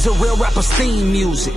These are real rappers' theme music.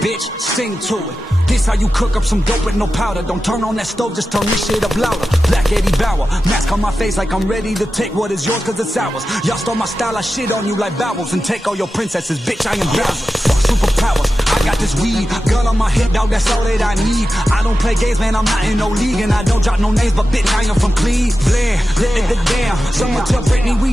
Bitch, sing to it. This how you cook up some dope with no powder. Don't turn on that stove, just turn this shit up louder. Black Eddie Bauer, mask on my face like I'm ready to take what is yours cause it's ours. Y'all stole my style, I shit on you like bowels and take all your princesses. Bitch, I am Bowser. Fuck superpowers. I got this weed, gun on my hip, dog, that's all that I need. I don't play games, man, I'm not in no league, and I don't drop no names, but bitch, I am from Cleveland. Let the damn, someone tell Britney we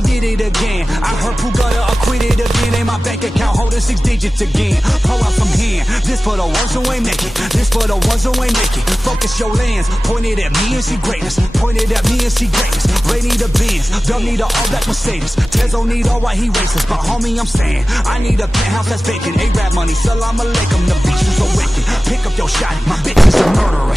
did it again. I heard got acquitted again, ain't my bank account holding six digits again. Pull out some hand, this for the ones who ain't make it, this for the ones who ain't make it. Focus your lens, pointed at me and see greatness, pointed at me and see greatness. Ray need a Benz, Dumb need a all black Mercedes. Tezo need all white, he racist, but homie, I'm saying, I need a penthouse that's vacant. A-rap money, salam alaikum, the beach so wicked. Pick up your shot, my bitch is a murderer,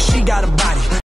she got a body.